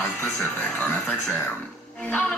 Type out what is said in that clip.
5 Pacific on FXM.